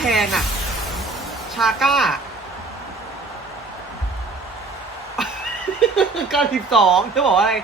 แพงอะ ชาก้าเก้าสิบสองจะบอกว่าอะไร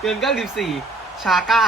เกินเก้าสิบสี่ชาก้า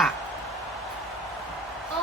โอ้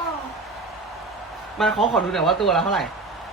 มาขอขอดูหน่อยว่าตัวละเท่าไหร่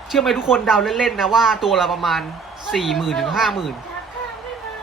เชื่อไหมทุกคนเดาเล่นๆนะว่าตัวละประมาณสี่หมื่นถึงห้าหมื่นชาก้าไม่มา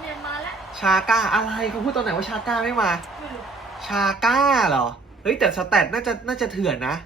เนี่ยมาแล้วชาก้าอะไรเขาพูดตอนไหนว่าชาก้าไม่มาไม่รู้ชาก้าเหรอ เฮ้ยแต่สแตทน่าจะน่าจะเถื่อนนะ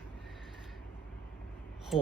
โห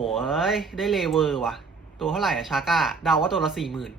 ยได้เลเวอร์ว่ะ ตัวเท่าไหร่อะชาก้าเดาว่าตัวละสี่หมื่น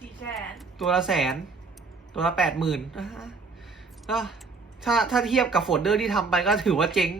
สี่แสนตัวละแสน ตัวละแปดหมื่นก็ถ้าถ้าเทียบกับโฟลเดอร์ที่ทำไปก็ถือว่าเจ๊ง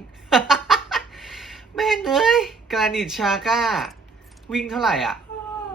แม่งเอ้ยกรานิตชาก้า วิ่งเท่าไหร่อะ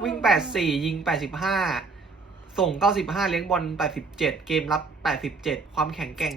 วิ่ง84ยิง85ส่ง95เลี้ยงบอล87เกมรับ87ความแข็งแกร่ง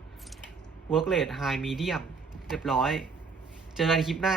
92 work rate high medium เรียบร้อย เจอกันคลิปหน้า